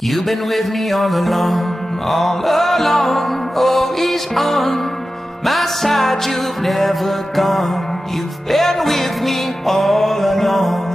You've been with me all along, all along, oh, always on my side. You've never gone. You've been with me all along.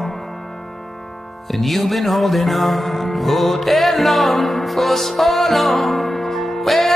And you've been holding on, holding on for so long. When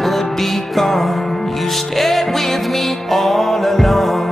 would be gone, you stayed with me all along.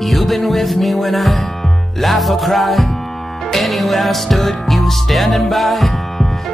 You've been with me when I laugh or cry. Anywhere I stood, you standing by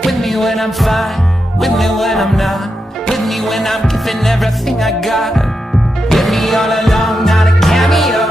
With me when I'm fine, with me when I'm not With me when I'm giving everything I got. With me all along, not a cameo.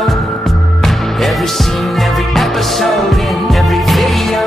Every scene, every episode, in every video.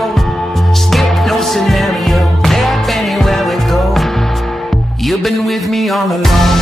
Skip no scenario, there anywhere we go. You've been with me all along,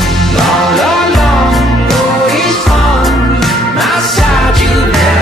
all along. Always on my side, you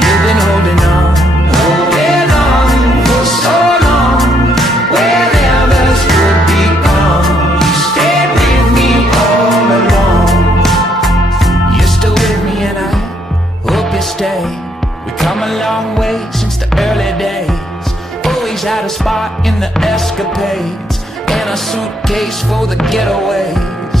had a spot in the escapades And a suitcase for the getaways.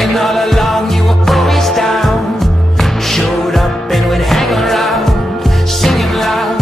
And all along you were always down. Showed up and would hang around Singing loud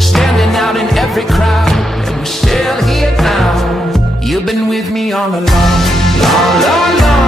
Standing out in every crowd. And we're still here now. You've been with me all along. Long, long, long